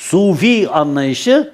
Sufi anlayışı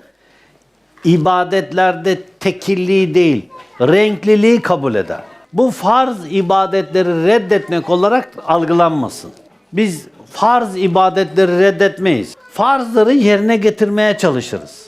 ibadetlerde tekilliği değil, renkliliği kabul eder. Bu farz ibadetleri reddetmek olarak algılanmasın. Biz farz ibadetleri reddetmeyiz. Farzları yerine getirmeye çalışırız.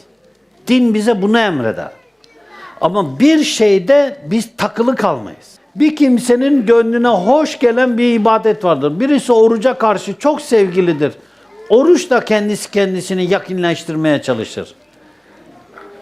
Din bize bunu emreder. Ama bir şeyde biz takılı kalmayız. Bir kimsenin gönlüne hoş gelen bir ibadet vardır. Birisi oruca karşı çok sevgilidir. Oruç da kendisi kendisini yakınlaştırmaya çalışır.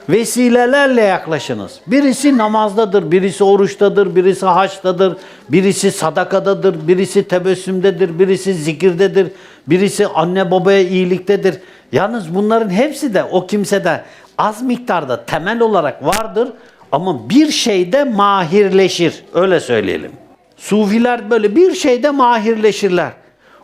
Vesilelerle yaklaşınız. Birisi namazdadır, birisi oruçtadır, birisi haçtadır, birisi sadakadadır, birisi tebessümdedir, birisi zikirdedir, birisi anne babaya iyiliktedir. Yalnız bunların hepsi de o kimsede az miktarda temel olarak vardır ama bir şeyde mahirleşir. Öyle söyleyelim. Sufiler böyle bir şeyde mahirleşirler.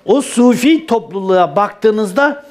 O sufi topluluğa baktığınızda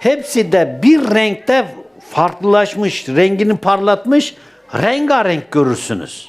hepsi de bir renkte farklılaşmış, rengini parlatmış, rengarenk görürsünüz.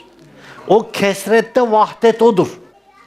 O kesrette vahdet odur.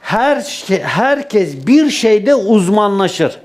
Her şey, herkes bir şeyde uzmanlaşır.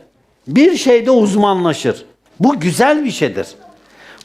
Bir şeyde uzmanlaşır. Bu güzel bir şeydir.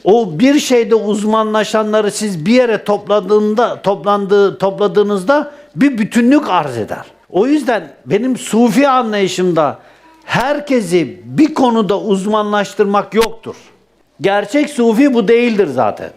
O bir şeyde uzmanlaşanları siz bir yere topladığında toplandığı topladığınızda bir bütünlük arz eder. O yüzden benim sufi anlayışımda herkesi bir konuda uzmanlaştırmak yoktur. Gerçek sufi bu değildir zaten.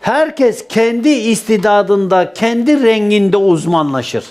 Herkes kendi istidadında, kendi renginde uzmanlaşır.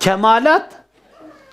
Kemalat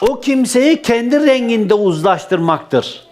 o kimseyi kendi renginde uzlaştırmaktır.